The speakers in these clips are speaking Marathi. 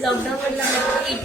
लॉकडाऊन मधला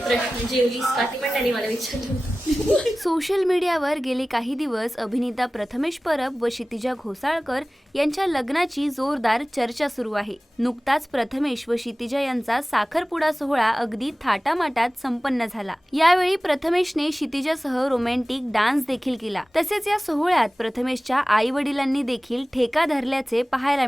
प्रश्न जेवलीस का ती पण त्यांनी मला विचारलं होतं. सोशल मीडियावर गेले काही दिवस अभिनेता प्रथमेश परब व क्षितिजा घोसाळकर यांच्या लग्नाची जोरदार चर्चा सुरू आहे. नुकताच प्रथमेश व क्षितिजा यांचा साखरपुडा सोहळा अगदी थाटामाटात संपन्न झाला. यावेळी प्रथमेशने क्षितिजासह रोमॅन्टिक डान्स देखील केला. तसेच या सोहळ्यात प्रथमेशच्या आई वडिलांनी देखील ठेका धरल्याचे पाहायला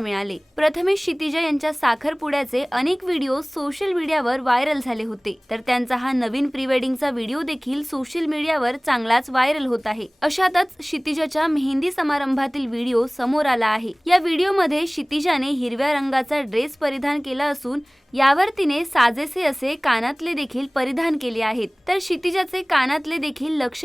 मिळाले. प्रथमेश क्षितिजा यांच्या साखरपुड्याचे अनेक व्हिडिओ सोशल मीडियावर व्हायरल झाले होते. तर त्यांचा हा नवीन प्री वेडिंगचा व्हिडिओ देखील सोशल मीडिया मीडियावर चांगलाच व्हायरल होत आहे. अशातच क्षितिजाच्या मेहंदी समारंभातील व्हिडिओ समोर आला आहे. या व्हिडिओमध्ये क्षितिजाने हिरव्या रंगाचा ड्रेस परिधान केला असून यावर तिने साजेसे असे कानातले देखील परिधान केले आहेत. तर क्षितिजाचे कानातले देखील लक्ष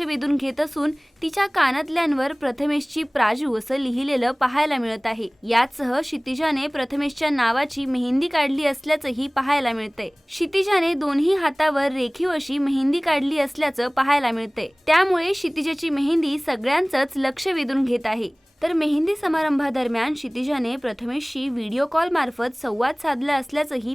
वेधून घेत असून तिच्या कानातल्यांवर प्रथमेशची प्राजू असं लिहिलेलं पाहायला मिळत आहे. याचसह क्षितिजाने प्रथमेशच्या नावाची मेहंदी काढली असल्याचंही पाहायला मिळतंय. क्षितिजाने दोन्ही हातावर रेखीव अशी मेहंदी काढली असल्याचं पाहायला मिळतंय. त्यामुळे क्षितिजाची मेहंदी सगळ्यांचंच लक्ष वेधून घेत आहे. तर मेहंदी समारंभादरम्यान क्षितिजाने प्रथमेशशी व्हिडिओ कॉल मार्फत संवाद साधला असल्याचंही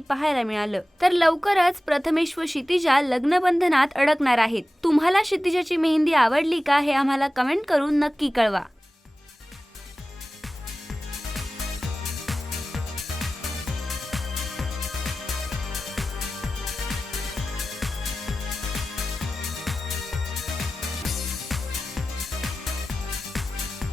पाहायला मिळालं. तर लवकरच प्रथमेश व क्षितिजा लग्नबंधनात अडकणार आहेत. तुम्हाला क्षितिजाची मेहंदी आवडली का हे आम्हाला कमेंट करून नक्की कळवा.